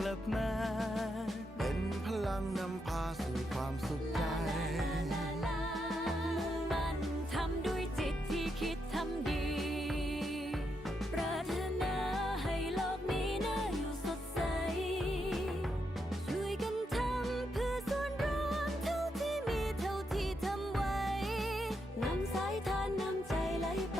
กลับมา เป็นพลังนำพาสู่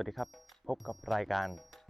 วัสดีครับ พบกับรายการ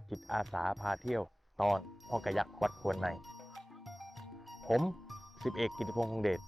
จิตอาสาพาเที่ยว ตอนพ่อกระยักวัดควรใน ผมสิบเอกกิติพงษ์คงเดช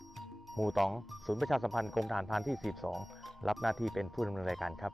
หมู่ตองศูนย์ประชาสัมพันธ์กรมฐานพานที่ 42 รับหน้าที่เป็นผู้ดำเนินรายการครับ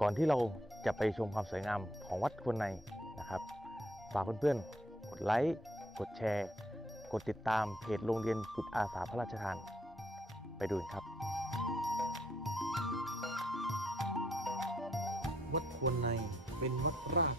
ก่อนที่เราจะไปชมความสวยงามของวัดควรในนะครับฝากเพื่อนๆกดไลค์กดแชร์ กดติดตามเพจโรงเรียนจิตอาสาพระราชทาน ไปดูกันครับ วัดควรในเป็นวัดราช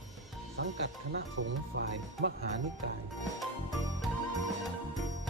สังกัดคณะสงฆ์ฝ่ายมหานิกาย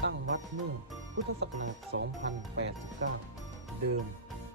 ตั้งวัดเมื่อพุทธศักราช 2089 เดิม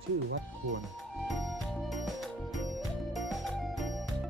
ชื่อวัดควร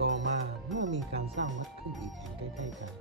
ต่อมาเมื่อมีการสร้างวัดขึ้นอีกแห่งใกล้ๆกัน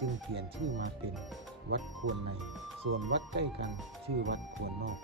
จึงเปลี่ยนชื่อมาเป็นวัดควรใน ส่วนวัดใกล้กันชื่อวัดควรนอก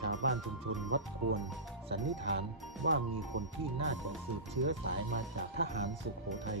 ชาวบ้านชุมชนวัดควร สันนิษฐานว่ามีคนที่น่าจะสืบเชื้อสายมาจากทหารสุขโขทัย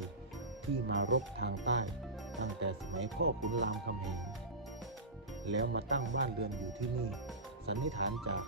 ที่มารบทางใต้ ตั้งแต่สมัยพ่อขุนรามคำแหงแล้วมาตั้งบ้านเรือนอยู่ที่นี่ สันนิษฐานจาก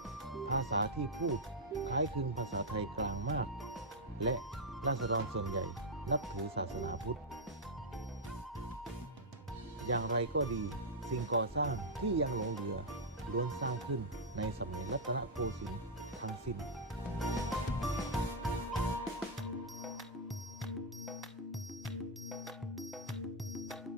ภาษาที่พูดคล้ายคลึงภาษาไทยกลางมาก และราษฎรส่วนใหญ่นับถือศาสนาพุทธ อย่างไรก็ดีสิ่งก่อสร้างที่ยังหลงเหลือล้วนสร้างขึ้นในสมัยรัตนโกสินทร์ ทั้งสิ้น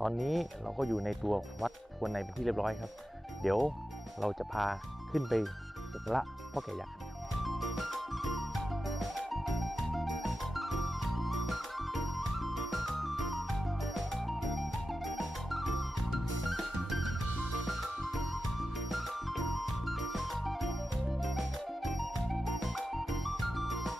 ตอนนี้เราก็อยู่ในตัววัดควรในเป็นที่เรียบร้อยครับ เดี๋ยวเราจะพาขึ้นไปสักการะพ่อแก่ยักษ์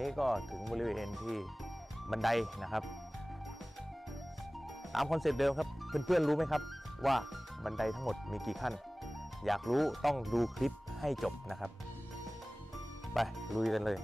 นี้ก็ถึงบริเวณที่บันไดนะครับ ตามคอนเซ็ปต์เดิมครับ เพื่อนๆรู้ไหมครับ ว่าบันไดทั้งหมดมีกี่ขั้น อยากรู้ต้องดูคลิปให้จบนะครับ ไปลุยกันเลย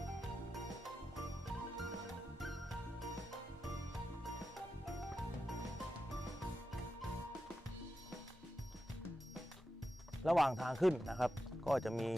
ระหว่างทางขึ้นนะครับ ก็จะมี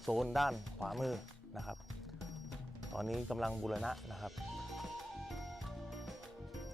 โซนด้านขวามือนะครับ ตอนนี้กำลังบูรณะนะครับ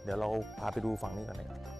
เดี๋ยวเราพาไปดูฝั่งนี้กันนะครับ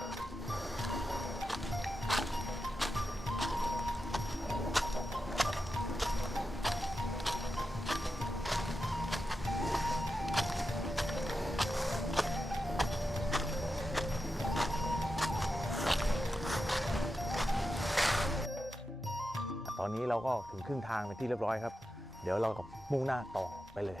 ก็ถึงครึ่งทางเป็นที่เรียบร้อยครับ เดี๋ยวเราก็มุ่งหน้าต่อไปเลย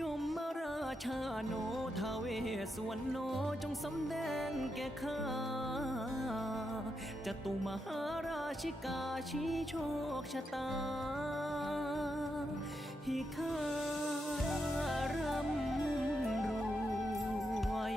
ยมราชาโนทาเวสวรรณโนจงสำแดงแก่ข้าจะตุมหาราชิกาชี้โชคชะตา ให้ข้า รำรวย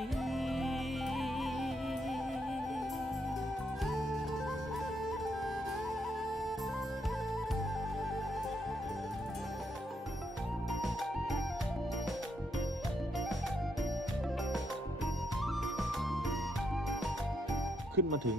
ขึ้นมาถึง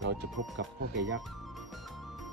เราจะพบกับพ่อแก่ยักษ์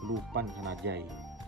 รูปปั้นขนาดใหญ่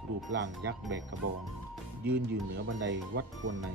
รูปร่างยักษ์แบกกระบอง ยืนอยู่เหนือบันไดวัดควรใน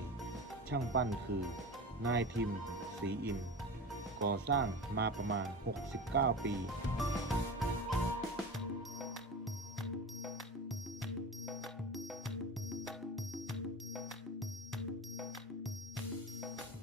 ช่างปั้นคือ นายทิมศรีอิน ก่อสร้างมาประมาณ 69 ปี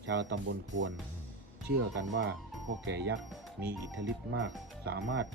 ชาวตำบลควร เชื่อกันว่าพ่อแก่ยักษ์มีอิทธิฤทธิ์มาก สามารถ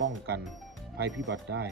ป้องกันภัยพิบัติได้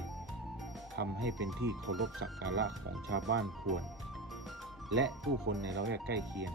ทำให้เป็นที่เคารพสักการะของชาวบ้านควร และผู้คนในละแวกใกล้เคียง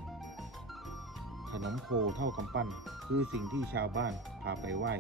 ขนมโคเท่ากำปั้น คือสิ่งที่ชาวบ้านพาไปไหว้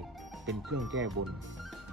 เป็นเครื่องแก้บน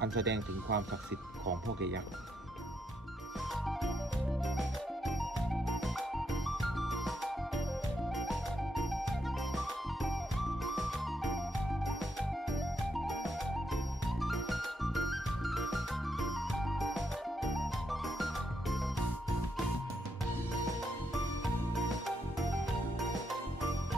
อันแสดงถึงความศักดิ์สิทธิ์ของพ่อแก่ยักษ์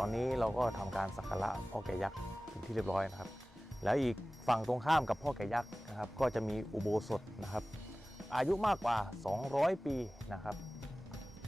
ตอนนี้เราก็ทำการสักการะพ่อแก่ยักษ์เป็นที่เรียบร้อยนะครับ แล้วอีกฝั่งตรงข้ามกับพ่อแก่ยักษ์นะครับ ก็จะมีอุโบสถนะครับ อายุมากกว่า 200 ปีนะครับ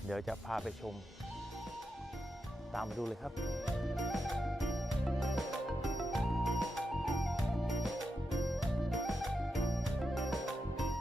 เดี๋ยวจะพาไปชม ตามมาดูเลยครับ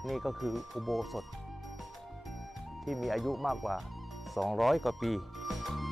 นี่ก็คืออุโบสถที่มีอายุมากกว่า 200 กว่าปี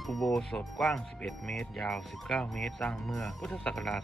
อุโบสถกว้าง 11 เมตร ยาว 19 เมตร สร้างเมื่อ พุทธศักราช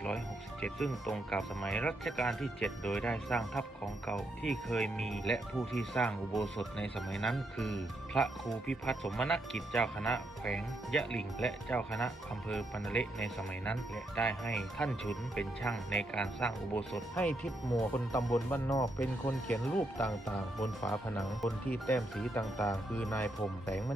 2467 ซึ่งตรงกับสมัยรัชกาลที่ 7 โดยได้สร้างทับของเก่าที่เคยมี และผู้ที่สร้างอุโบสถในสมัยนั้นคือ พระครูพิพัฒน์สมณกิจเจ้าคณะแขวงยะลิง และเจ้าคณะอำเภอปันเละในสมัยนั้น และได้ให้ท่านฉุนเป็นช่างในการสร้างอุโบสถ ให้ทิศหมัวคนตำบลบ้านนอก เป็นคนเขียนรูปต่างๆ บนฝาผนัง คนที่แต้มสีต่างๆ คือนายพรมแสงม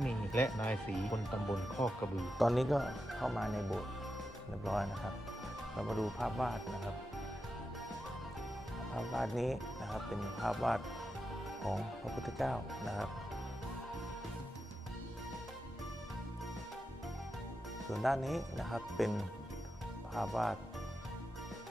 ณีและนายสีคนตำบลคอกกระบือ ตอนนี้ก็เข้ามาในโบสถ์เรียบร้อยนะครับ เรามาดูภาพวาดนะครับ ภาพวาดนี้นะครับเป็นภาพวาดของพระพุทธเจ้านะครับ ส่วนด้านนี้นะครับเป็นภาพวาด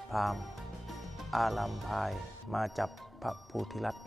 พราหมณ์อารัมพายมาจับพระโพูธิรัตน์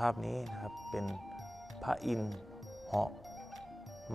ภาพนี้นะครับเป็นพระอินทร์เหาะ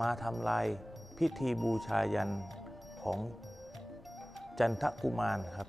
มาทำลายพิธีบูชายันของจันทกุมารครับ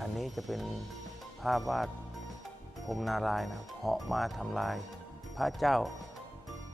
อันนี้จะเป็นภาพวาดพรมนารายนะครับเหาะมาทำลายพระเจ้า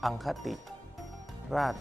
อังคติราช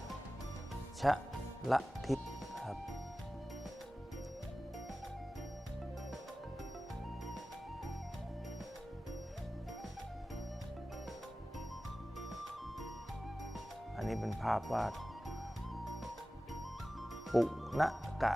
ชะ ละทิศครับ อันนี้เป็นภาพวาดปุณกะ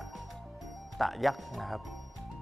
ตะยักษ์นะครับ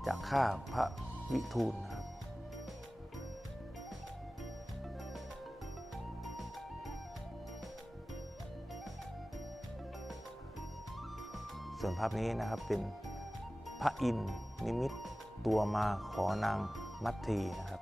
จากข้าพระวิทูล วนภาพนี้นะครับเป็นพระอินทร์นิมิตตัวมาขอนางมัททีนะครับ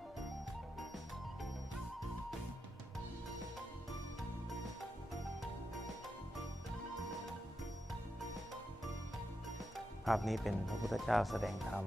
ภาพนี้เป็นพระพุทธเจ้าแสดงธรรม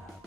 นะครับ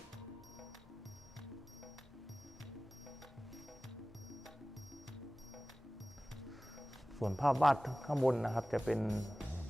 ส่วนภาพวาดข้างบนนะครับจะเป็น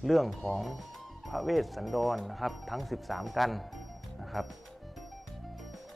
เรื่องของ พระเวสสันดรนะครับทั้ง 13 กันนะครับ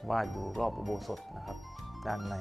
วาดอยู่รอบอุโบสถนะครับ ด้านใน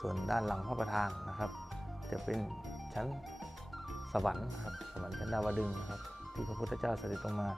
ส่วนด้านหลังพระประธานนะครับ จะเป็นชั้นสวรรค์นะครับสวรรค์ชั้นดาวดึงนะครับ ที่พระพุทธเจ้าเสด็จลงมา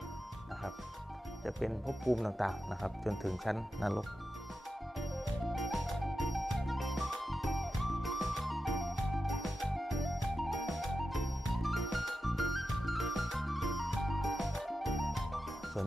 นะครับ จะเป็นภพภูมิต่างๆนะครับ จนถึงชั้นนรก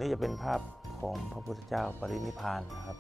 นี้จะเป็นภาพของพระพุทธเจ้าปรินิพพานนะครับ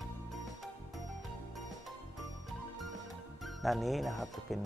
ด้านนี้นะครับจะเป็น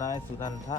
นายสุนันทะ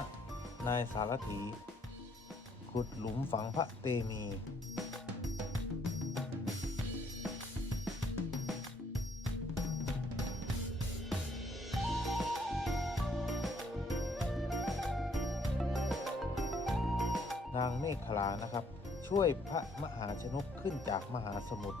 นายสารถีขุดหลุมฝังพระเตมี นางเมฆขลานะครับ ช่วยพระมหาชนกขึ้นจากมหาสมุทร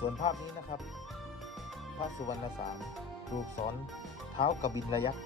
ส่วนภาพนี้นะครับ พระสุวรรณสามถูกสอนเท้ากบินระยักษ์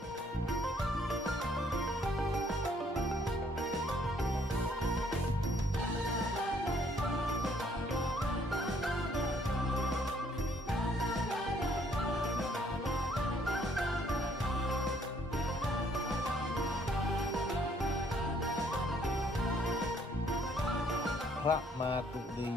พระมาตุลี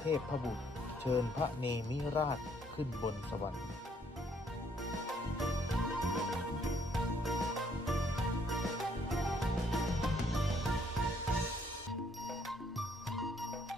เทพพบุตร เชิญพระเนมิราชขึ้นบนสวรรค์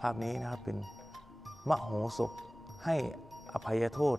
ภาพนี้นะครับเป็นมโหสถให้อภัยโทษ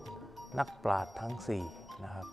นักปราชญ์ทั้ง 4 นะครับ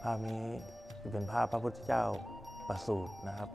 ภาพนี้เป็นภาพพระพุทธเจ้า ประสูตรนะครับ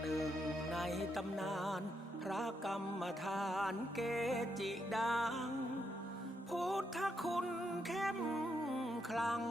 หนึ่งในตำนานพระกรรมฐานเกจิดัง พุทธคุณเข้มคลัง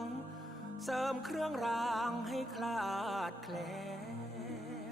เสริมเครื่องรางให้คลาดแคล้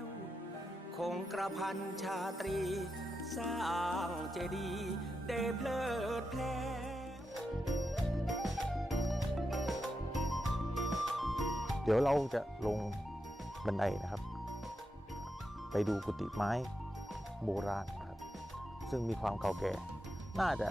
วคงกระพันชาตรี สร้างเจดีย์ ได้เพลิดเพลเดี๋ยวเราจะลงบันไดนะครับ ไปดูกุฏิไม้โบราณนะครับ ซึ่งมีความเก่าแก่ น่าจะ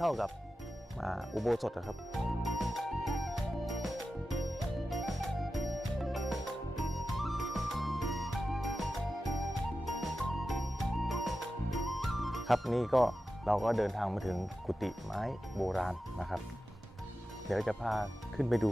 เท่าๆกับอุโบสถนะครับ ครับนี่ก็เราก็เดินทางมาถึงกุฏิไม้โบราณนะครับ เดี๋ยวจะพาขึ้นไปดู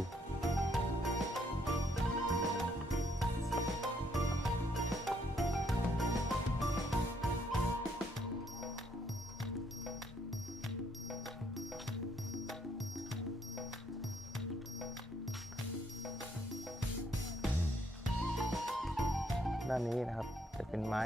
ด้านนี้นะครับจะเป็นไม้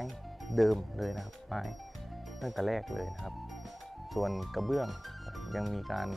เดิมเลยนะครับไม้ ตั้งแต่แรกเลยนะครับ ส่วนกระเบื้องยังมีการ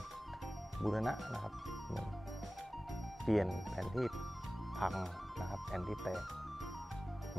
บูรณะนะครับเหมือนเปลี่ยนแผ่นที่พังนะครับ แผ่นที่แตก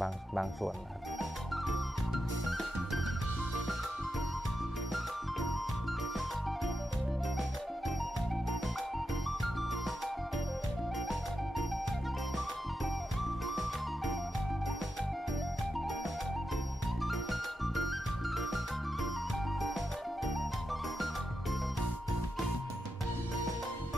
บางบางส่วนนะครับ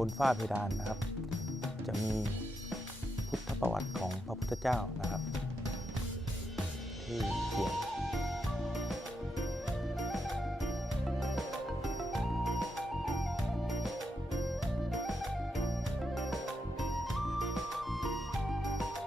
บนฝ้าเพดานนะครับ จะมีพุทธประวัติของพระพุทธเจ้านะครับ ที่เขียน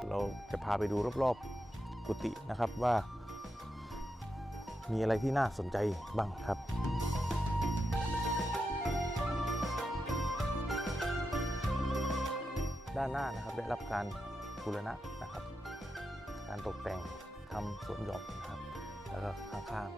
เราจะพาไปดูรอบๆกุฏินะครับว่า มีอะไรที่น่าสนใจบ้างครับ ด้านหน้านะครับได้รับการบูรณะนะครับ การตกแต่งทำสวนหย่อมนะครับ แล้วก็ข้าง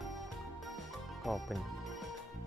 ๆ ก็เป็น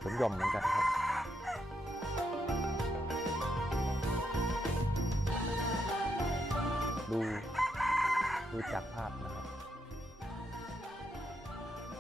สวนหย่อมเหมือนกันครับดูดูจากภาพนะครับ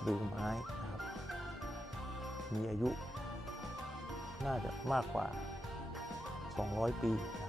ดูไม้นะครับ มีอายุน่าจะมากกว่า 200 ปีนะ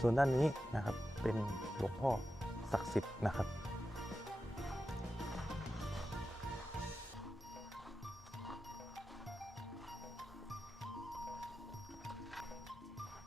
ส่วนด้านนี้นะครับเป็นหลวงพ่อศักดิ์สิทธิ์นะครับ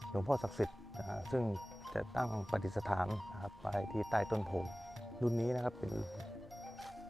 หลวงพ่อศักดิ์สิทธิ์ซึ่งจะตั้งประดิษฐานนะครับไปที่ใต้ต้นโพรุ่นนี้นะครับเป็น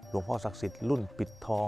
หลวงพ่อศักดิ์สิทธิ์รุ่นปิดทอง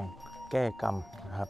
แก้กรรมนะครับ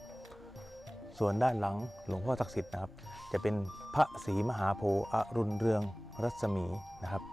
ส่วนด้านหลังหลวงพ่อศักดิ์สิทธิ์นะครับ จะเป็นพระศรีมหาโพอรุณเรือง รัศมีนะครับ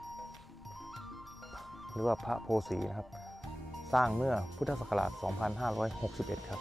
หรือว่าพระโพธิ์ศรีนะครับ สร้างเมื่อพุทธศักราช 2561 ครับ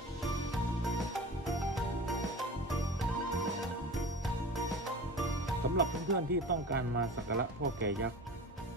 สำหรับเพื่อนๆที่ต้องการมาสักการะพ่อแก่ยักษ์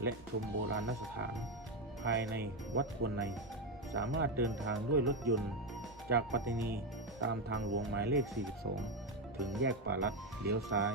และชมโบราณสถาน ภายในวัดควรใน สามารถเดินทางด้วยรถยนต์ จากปัตตานีตามทางหลวงหมายเลข 42 ถึงแยกป่าลัดเลี้ยวซ้าย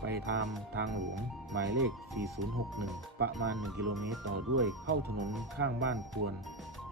ไปตามทางหลวง หมายเลข 4061 ประมาณ 1 กิโลเมตรต่อด้วยเข้าถนนข้างบ้านควร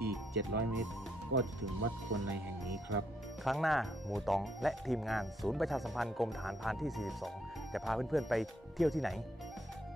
อีก 700 เมตร ก็จะถึงวัดควรในแห่งนี้ครับ ครั้งหน้าหมูตองและทีมงานศูนย์ประชาสัมพันธ์กรมฐานพานที่ 42 จะพาเพื่อนๆไปเที่ยวที่ไหน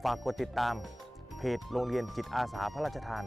ฝากกดติดตามเพจโรงเรียนจิตอาสาพระราชทาน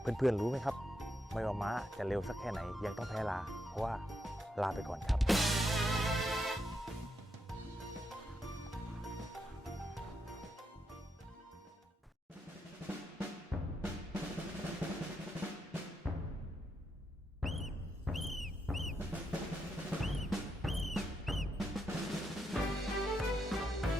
เพื่อนๆรู้ไหมครับ ไม่ว่าม้าจะเร็วสักแค่ไหนยังต้องแพ้ลา เพราะว่าลาไปก่อนครับ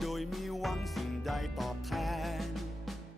โดยมีหวังสิ่งใดตอบแทน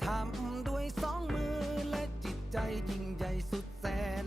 ทำด้วยสองมือและจิตใจยิ่งใหญ่สุดแสน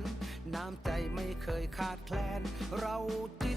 น้ำใจไม่เคยขาดแคลน เราจิต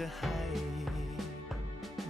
จะให้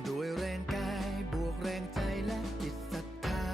ด้วยแรงกายบวกแรงใจและจิตศรัทธา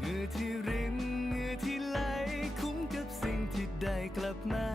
เงื่อที่ริมเงื่อที่ไหลคุ้มกับสิ่งที่ได้กลับมา